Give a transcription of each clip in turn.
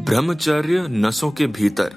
ब्रह्मचर्य नसों के भीतर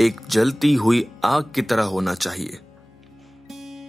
एक जलती हुई आग की तरह होना चाहिए।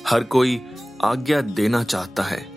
हर कोई आज्ञा देना चाहता है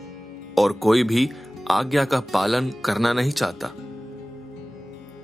और कोई भी आज्ञा का पालन करना नहीं चाहता।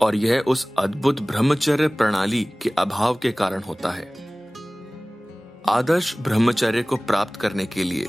और यह उस अद्भुत ब्रह्मचर्य प्रणाली के अभाव के कारण होता है। आदर्श ब्रह्मचर्य को प्राप्त करने के लिए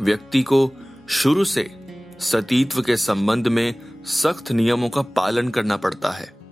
व्यक्ति को शुरू से सतीत्व के संबंध में सख्त नियमों का पालन करना पड़ता है।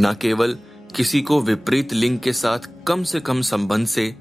न केवल किसी को विपरीत लिंग के साथ कम से कम संबंध से,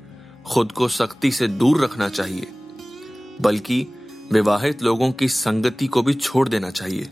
खुद को सख्ती से दूर रखना चाहिए, बल्कि विवाहित लोगों की संगति को भी छोड़ देना चाहिए।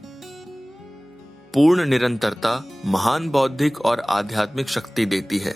पूर्ण निरंतरता महान बौद्धिक और आध्यात्मिक शक्ति देती है।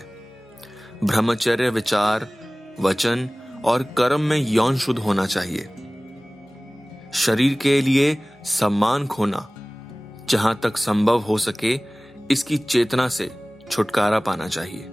ब्रह्मचर्य, विचार, वचन और कर्म में यौन शुद्ध होना चाहिए। शरीर के लिए सम्मान खोना, जहाँ तक संभव हो सके इसकी चेतना से छुटकारा पाना चाहिए।